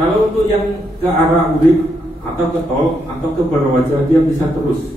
untuk yang ke arah Urik atau ke tol atau ke Barawaja dia bisa terus.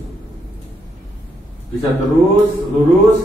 Bisa terus lurus.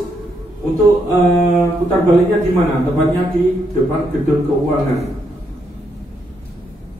Untuk uh, putar baliknya di mana? Tepatnya di depan gedung keuangan.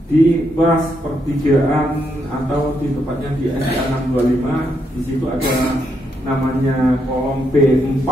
Di pas pertigaan atau di tepatnya di SK 625 di situ ada namanya kolom P4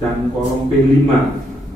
dan kolom P5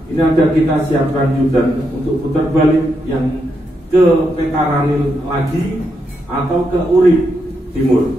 ini ada kita siapkan juga untuk putar balik yang ke Petaranil lagi atau ke Urip Timur.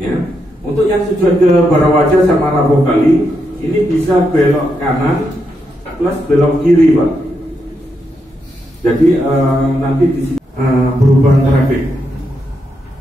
Ya. Untuk yang tujuan ke Barawaja sama Rabu Kali ini bisa belok kanan plus belok kiri, Pak. Jadi uh, nanti di uh, perubahan traffic.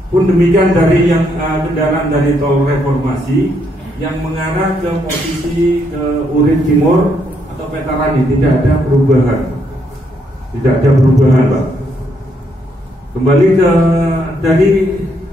Pun demikian dari yang uh, kendaraan dari tol reformasi yang mengarah ke posisi ke Urip Timur atau Petarani tidak ada perubahan tidak ada perubahan pak. Kembali ke dari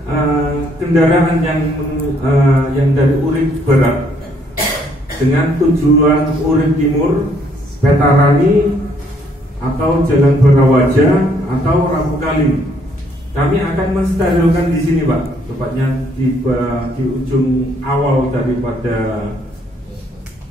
uh, kendaraan yang uh, yang dari Urip Barat. Dengan tujuan Urip Timur Petarani atau Jalan Barawaja atau Rabu Kali. Kami akan mensterilkan di sini pak. Tepatnya di, di ujung awal daripada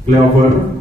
flyover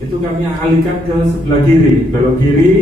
itu kami alihkan ke sebelah kiri. Belok kiri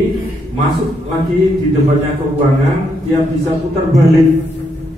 masuk lagi di depannya keuangan dia bisa putar balik.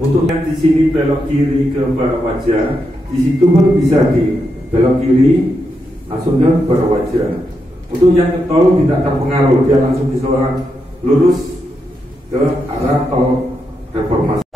Untuk yang di sini belok kiri ke bawah wajah di situ pun bisa di belok kiri langsung ke bawah wajah. Untuk yang ke tol tidak terpengaruh dia langsung bisa lurus ke arah tol reformasi